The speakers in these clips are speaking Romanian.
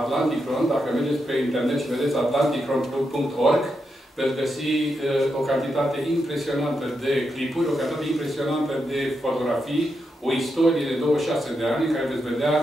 Atlanticron. Dacă mergeți pe internet și vedeți atlanticron.org, veți găsi uh, o cantitate impresionantă de clipuri, o cantitate impresionantă de fotografii, o istorie de 26 de ani în care veți vedea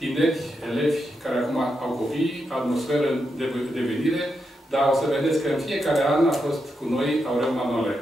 tineri, elevi care acum au copii, atmosferă de, de venire, dar o să vedeți că în fiecare an a fost cu noi Aurel Manole.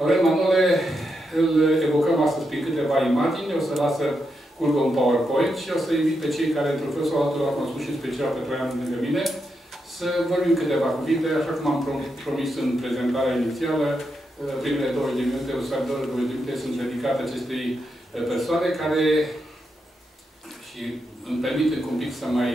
Aurel Manole îl evocăm astăzi prin câteva imagini, o să lasă curgă un PowerPoint și o să invit pe cei care, într-un fel sau altul, au cunoscut și special pe Traian lângă mine, să vorbim câteva cuvinte, așa cum am promis în prezentarea inițială, primele 20 de minute, o să 20 de minute sunt dedicate acestei persoane care și îmi permit un pic să mai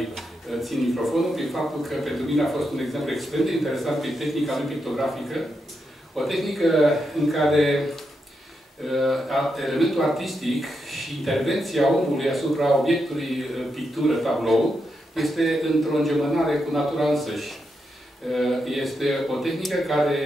țin microfonul prin faptul că pentru mine a fost un exemplu extrem de interesant prin tehnica lui pictografică, o tehnică în care uh, elementul artistic și intervenția omului asupra obiectului uh, pictură, tablou, este într-o îngemănare cu natura însăși. Uh, este o tehnică care,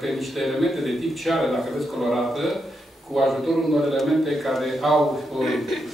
pe niște elemente de tip ceară, dacă veți colorată, cu ajutorul unor elemente care au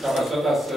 capacitatea să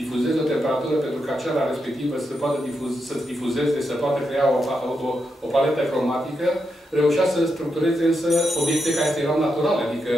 difuzeze o temperatură pentru ca ceara respectivă să poată difuz, să difuzeze, să poată crea o, o, o paletă cromatică, reușea să structureze însă obiecte care erau naturale, adică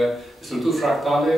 structuri fractale,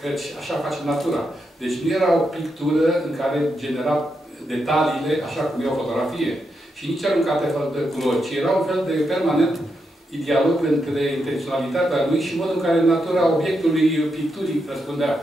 căci așa face natura. Deci nu era o pictură în care genera detaliile așa cum e o fotografie. Și nici aruncate fel de culori, ci era un fel de permanent dialog între intenționalitatea lui și modul în care natura obiectului picturii răspundea.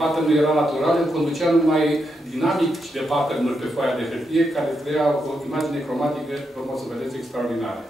Patternul era natural, îl conducea numai dinamic de pattern pe foaia de hârtie, care crea o imagine cromatică, cum o să vedeți, extraordinară.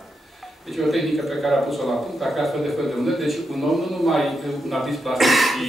Deci e o tehnică pe care a pus-o la punct, a creat fel de fel de unde. Deci un om, nu numai un artist plastic și,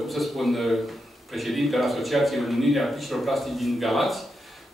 cum să spun, președintele Asociației Uniunii Artiștilor Plastici din Galați,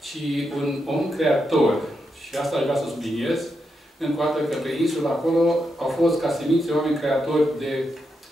ci un om creator. Și asta aș vrea să subliniez, încă o dată că pe insulă acolo au fost ca semințe oameni creatori de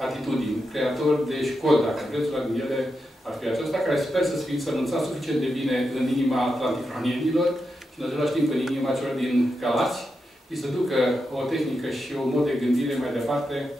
atitudini, creatori de școli, dacă vreți, la ele ar fi aceasta, care sper să fie sămânțat suficient de bine în inima atlanticronienilor și în același timp în inima celor din Galați, și să ducă o tehnică și un mod de gândire mai departe,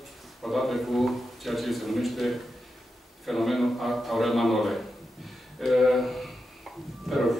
odată cu ceea ce se numește fenomenul Aurel Manole. Te rog.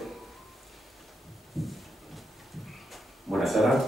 Bună seara!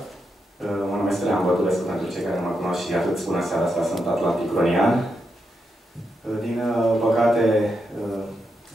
Mă numesc Leon Bădulescu pentru cei care nu mă cunosc și atât bună seara asta, sunt atlanticronian. Din păcate,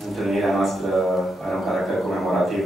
întâlnirea noastră are un caracter comemorativ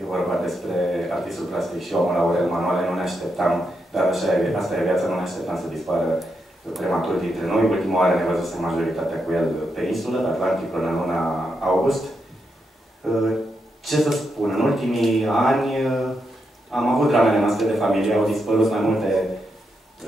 E vorba despre artistul plastic și omul Aurel Manuale. Nu ne așteptam, dar așa e, asta e viața, nu ne așteptam să dispară prematur dintre noi. Ultima oară ne văzusem majoritatea cu el pe insulă, Atlantic, până în luna august. Ce să spun, în ultimii ani am avut dramele noastre de familie, au dispărut mai multe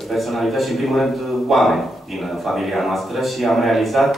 personalități și, în primul rând, oameni din familia noastră și am realizat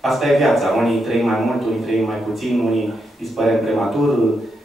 Asta e viața. Unii trăim mai mult, unii trăim mai puțin, unii dispărem prematur,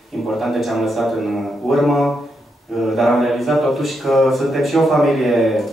importante ce am lăsat în urmă, uh, dar am realizat totuși că suntem și o familie,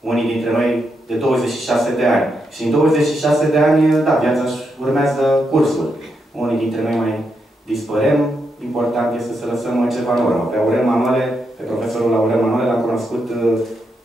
unii dintre noi, de 26 de ani. Și în 26 de ani, da, viața își urmează cursul. Unii dintre noi mai dispărem, important este să lăsăm ceva în urmă. Pe Aurel Manuale, pe profesorul Aurel Manuale, l-am cunoscut uh,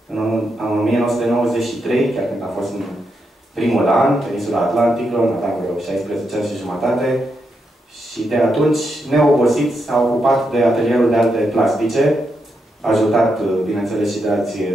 în 1993, chiar când a fost în primul an, pe insula Atlantică, aveam vreo 16 ani și jumătate, și de atunci, neobosit, s-a ocupat de atelierul de alte plastice, ajutat, uh, bineînțeles, și de alți uh,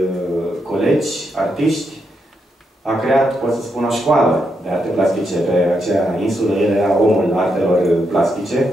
colegi, artiști. A creat, pot să spun, o școală de arte plastice pe acea insulă. El era omul artelor plastice.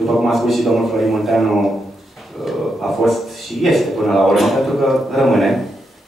După cum a spus și domnul Florin Munteanu, uh, a fost și este până la urmă, pentru că rămâne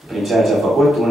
prin ceea ce a făcut, un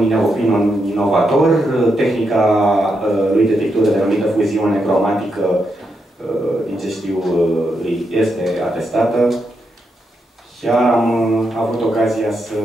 inovator, tehnica lui de pictură denumită fuziune cromatică Uh, din ce știu, uh, îi este atestată. Chiar am uh, avut ocazia să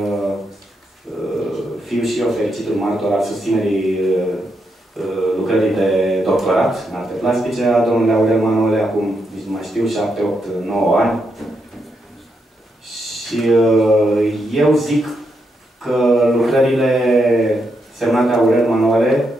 fiu și eu fericitul martor al susținerii lucrării de doctorat în arte plastice a domnului Aurel Manole, acum nici nu mai știu, 7, 8, 9 ani. Și eu zic că lucrările semnate Aurel Manole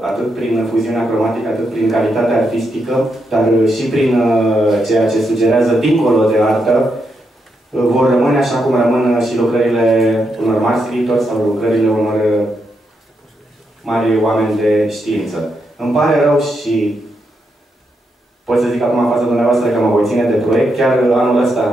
atât prin fuziunea cromatică, atât prin calitatea artistică, dar și prin uh, ceea ce sugerează dincolo de artă, uh, vor rămâne așa cum rămân și lucrările unor mari scriitori sau lucrările unor uh, mari oameni de știință. Îmi pare rău și Pot să zic acum în fața dumneavoastră că mă voi ține de proiect. Chiar anul ăsta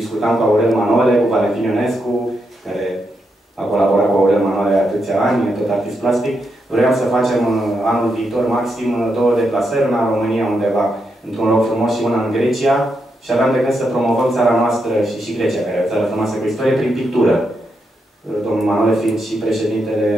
discutam cu Aurel Manole, cu Valentin Ionescu, care a colaborat cu Aurel Manole atâția ani, tot artist plastic. Vreau să facem anul viitor maxim două deplasări, una în România undeva, într-un loc frumos și una în Grecia. Și aveam de gând să promovăm țara noastră și și Grecia, care e o țară frumoasă cu istorie, prin pictură. Domnul Manole fiind și președintele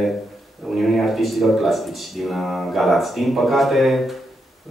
Uniunii Artiștilor Plastici din uh, Galați. Din păcate,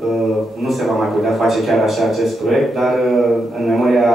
uh, nu se va mai putea face chiar așa acest proiect, dar uh, în memoria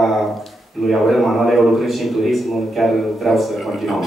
lui Aurel Manuel, eu lucrând și în turism, chiar vreau să continuăm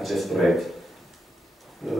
acest proiect.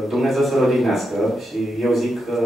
Dumnezeu să-l odihnească și eu zic că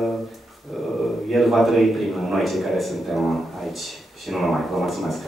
El va trăi prin noi cei care suntem aici și nu numai. Vă mulțumesc!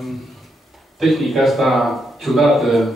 Um, tehnica asta ciudată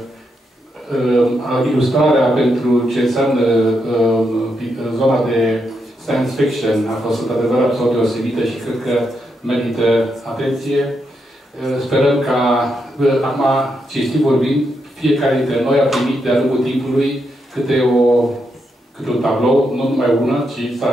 uh, ilustrarea pentru ce înseamnă uh, zona de science fiction a fost într-adevăr absolut deosebită și cred că merită atenție. Uh, sperăm ca, uh, acum, cinstit vorbind, fiecare dintre noi a primit de-a lungul timpului câte o câte un tablou, nu numai una, ci să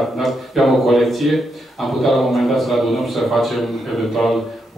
avem o colecție. Am putea la un moment dat să-l adunăm și să facem eventual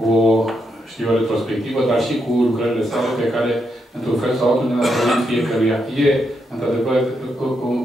o, știu, o retrospectivă, dar și cu lucrările sale pe care într-un fel sau altul, ne datorăm fiecăruia. E, într-adevăr,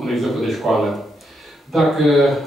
un exemplu de școală. Dacă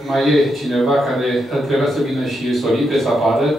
mai e cineva care trebuia să vină și solite să apară,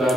dar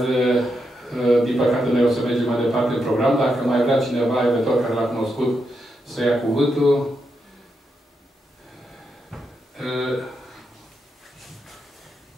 din păcate noi o să mergem mai departe în program. Dacă mai vrea cineva, eventual, care l-a cunoscut, să ia cuvântul.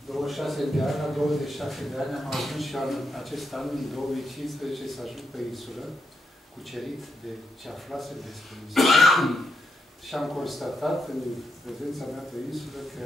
26 de ani, la 26 de ani am ajuns și anul, acest an, în 2015, să ajung pe insulă cucerit de ce aflase despre insulă și am constatat în prezența mea pe insulă că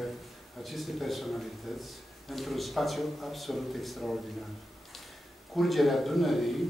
aceste personalități, într-un spațiu absolut extraordinar. Curgerea Dunării,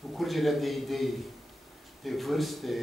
cu curgerea de idei, de vârste,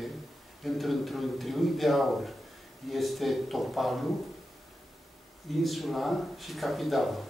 într-un triunghi de aur, este Topalu, insula și Capitala.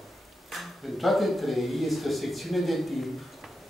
În toate trei este o secțiune de timp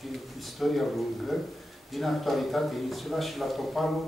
din istoria lungă din actualitate insula și la Topalul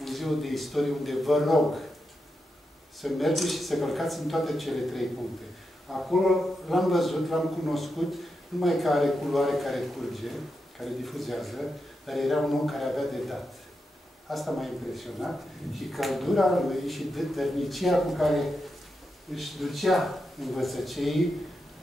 Muzeul de Istorie, unde vă rog să mergeți și să călcați în toate cele trei puncte. Acolo l-am văzut, l-am cunoscut, numai că are culoare care curge, care difuzează, dar era un om care avea de dat. Asta m-a impresionat și căldura lui și dătărnicia cu care își ducea învățăceii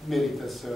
merită să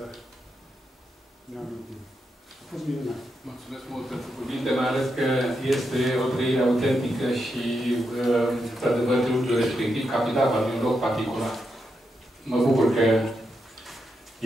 ne amintim. A fost minunat. Mulțumesc mult pentru cuvinte, mai ales că este o trăire autentică și, uh, într-adevăr, lucrul respectiv, capitala din un loc particular. Mă bucur că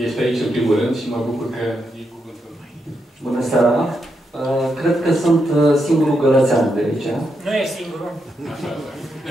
ești aici în primul rând și mă bucur că e cuvântul. Bună seara! Uh, cred că sunt uh, singurul gălățean de aici. Nu e singurul.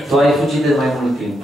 Tu ai fugit de mai mult timp.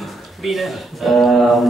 Bine. Uh,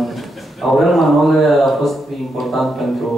Aurel Manole a fost important pentru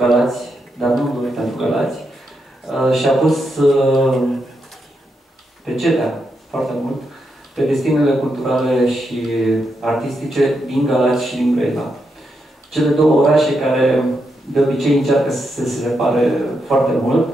Galați, dar nu doar pentru Galați. Uh, și a pus uh, pe cetea foarte mult pe destinele culturale și artistice din Galați și din Brăila. Cele două orașe care de obicei încearcă să se separe foarte mult,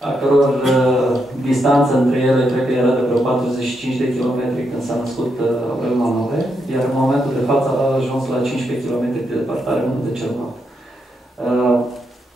a căror uh, distanță între ele cred că era de vreo 45 de kilometri când s-a născut uh, Aurel Manole, iar în momentul de față a ajuns la 15 km de departare unul de celălalt. Uh,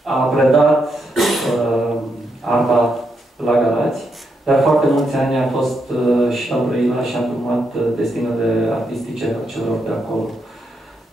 a predat uh, arta la Galați, dar foarte mulți ani a fost uh, și la Brăila și a urmat uh, destinele artistice a celor de acolo.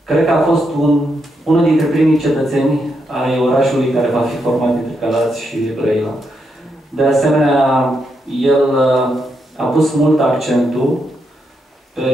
Cred că a fost un, unul dintre primii cetățeni ai orașului care va fi format dintre Galați și Brăila. De asemenea, el uh, a pus mult accentul pe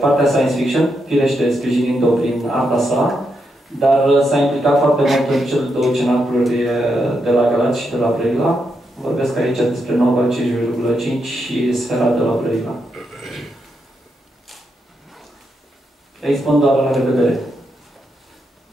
partea science fiction, firește sprijinind-o prin arta sa, dar uh, s-a implicat foarte mult în cele două cenacluri de la Galați și de la Brăila. Vorbesc aici despre Nova 5,5 și Sfera de la Brăila. Îi spun doar la revedere.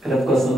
Cred că o să,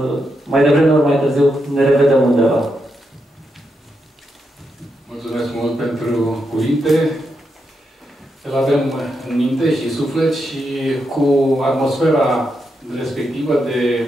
mai devreme ori mai târziu, ne revedem undeva. Mulțumesc mult pentru cuvinte. Îl avem în minte și suflet și cu atmosfera respectivă de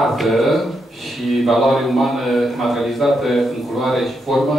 artă și valoare umană materializată în culoare și formă,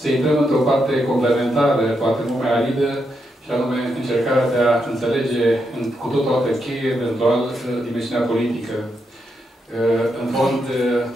să intrăm într-o parte complementară, poate mult mai aridă, și și anume încercarea de a înțelege în, cu tot o altă cheie, eventual, dimensiunea politică. În fond,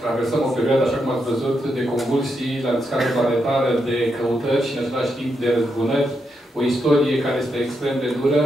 traversăm o perioadă, așa cum ați văzut, de convulsii la scară planetară, de căutări și, în același timp, de răzbunări. O istorie care este extrem de dură,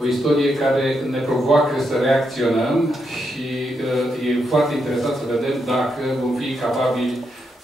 o istorie care ne provoacă să reacționăm și uh, e foarte interesant să vedem dacă vom fi capabili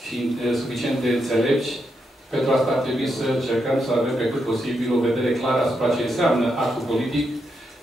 și uh, suficient de înțelepți. Pentru asta ar trebui să încercăm să avem pe cât posibil o vedere clară asupra ce înseamnă actul politic,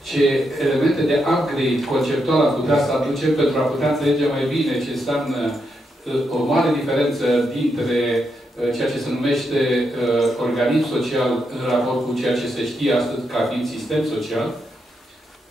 ce elemente de upgrade conceptual am putea să aducem pentru a putea înțelege mai bine ce înseamnă uh, o mare diferență dintre uh, ceea ce se numește uh, organism social în raport cu ceea ce se știe astăzi ca fiind sistem social.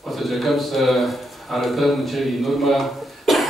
O să încercăm să arătăm în cele din urmă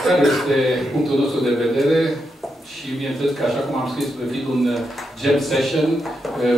care este punctul nostru de vedere și bineînțeles că așa cum am scris, fiind un jam session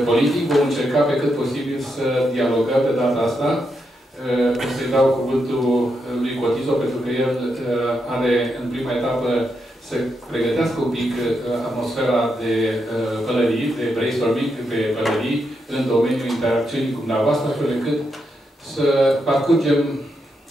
politic, vom încerca pe cât posibil să dialogăm de data asta o să-i dau cuvântul lui Cotizo, pentru că el are în prima etapă să pregătească un pic atmosfera de pălării, de brainstorming pe pălării în domeniul interacțiunii cu dumneavoastră, astfel încât să parcurgem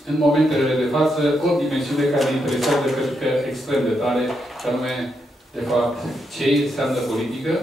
în momentele de față o dimensiune care ne interesează, pentru că extrem de tare, și anume, de fapt, ce înseamnă politică,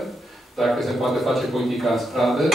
dacă se poate face politica în stradă,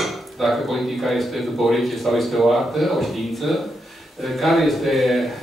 dacă politica este după o religie sau este o artă, o știință, eh, care, este,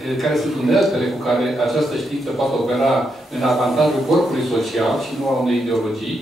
eh, care sunt uneltele cu care această știință poate opera în avantajul corpului social și nu a unei ideologii,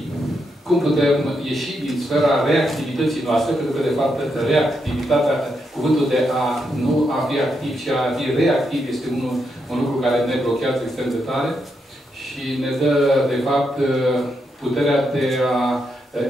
cum putem ieși din sfera reactivității noastre, pentru că, de fapt, reactivitatea, cuvântul de a nu a fi activ și a fi reactiv este unul, un lucru care ne blochează extrem de tare și ne dă, de fapt, eh, puterea de a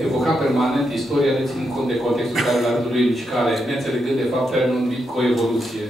evoca permanent istoria, ne ținând cont de contextul care la rândul lui mișcare, neînțelegând de fapt termenul numit coevoluție.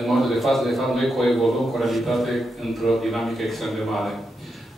În momentul de față, de fapt, noi coevoluăm cu o realitate într-o dinamică extrem de mare.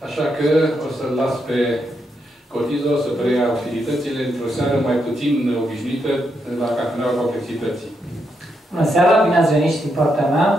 Așa că o să-l las pe Cotizo să preia activitățile într-o seară mai puțin obișnuită la Cafeneaua Complexității. Bună seara, bine ați venit și din partea mea.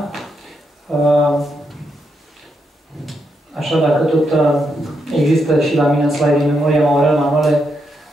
Uh, așa, dacă tot uh, există și la mine în slide din memoria Maurel Manole,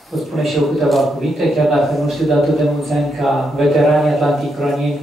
pot spune și eu câteva cuvinte, chiar dacă nu știu de atât de mulți ani ca veteranii atlanticronieni,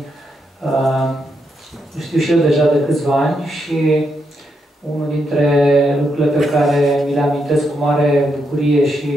uh, știu și eu deja de câțiva ani și unul dintre lucrurile pe care mi le amintesc cu mare bucurie și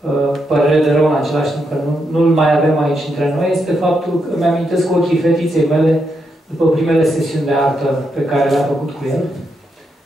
uh, părere de rău în același timp, că nu, nu-l mai avem aici între noi, este faptul că mi-amintesc cu ochii fetiței mele după primele sesiuni de artă pe care le-a făcut cu el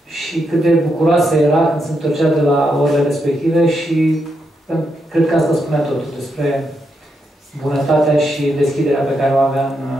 și cât de bucuroasă era când se întorcea de la orele respective și Cred că asta spunea totul despre bunătatea și deschiderea pe care o avea în, în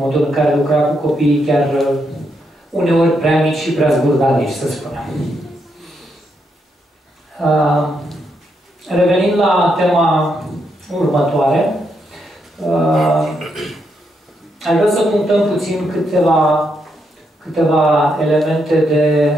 modul în care lucra cu copiii chiar uneori prea mici și prea zburdalici, să spunem. Uh, revenind la tema următoare, uh, aș vrea să punctăm puțin câteva, câteva elemente de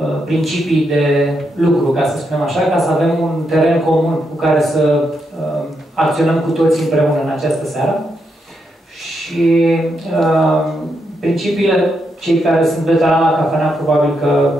Uh, principii de lucru, ca să spunem așa, ca să avem un teren comun cu care să uh, acționăm cu toți împreună în această seară. Și uh, principiile, cei care sunt veterani la cafenea, probabil că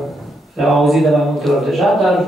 le-au auzit de mai multe ori deja, dar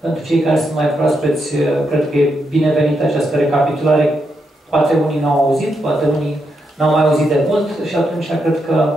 pentru cei care sunt mai proaspeți, uh, cred că e binevenită această recapitulare. Poate unii n-au auzit, poate unii n-au mai auzit de mult și atunci cred că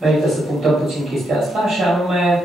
merită să punctăm puțin chestia asta și anume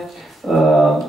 Uh,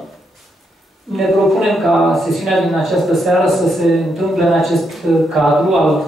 ne propunem ca sesiunea din această seară să se întâmple în acest uh, cadru al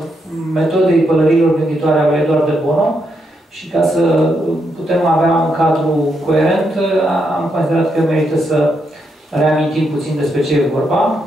metodei pălărilor gânditoare a lui Eduard de Bono și ca să putem avea un cadru coerent, uh, am considerat că merită să reamintim puțin despre ce e vorba.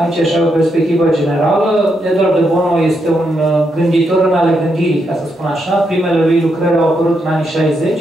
Aici așa o perspectivă generală. Eduard de Bono este un gânditor în ale gândirii, ca să spun așa. Primele lui lucrări au apărut în anii 60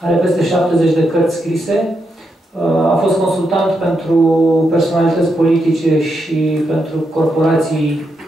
are peste 70 de cărți scrise, uh, a fost consultant pentru personalități politice și pentru corporații uh,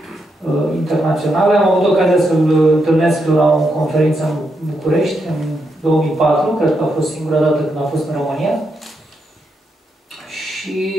internaționale. Am avut ocazia să-l întâlnesc la o conferință în București în 2004, cred că a fost singura dată când a fost în România. Și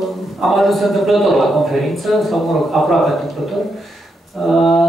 uh, am ajuns întâmplător la conferință, sau mă rog, aproape întâmplător.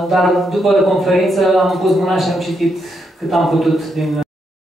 Dar după conferință am pus mâna și am citit cât am putut din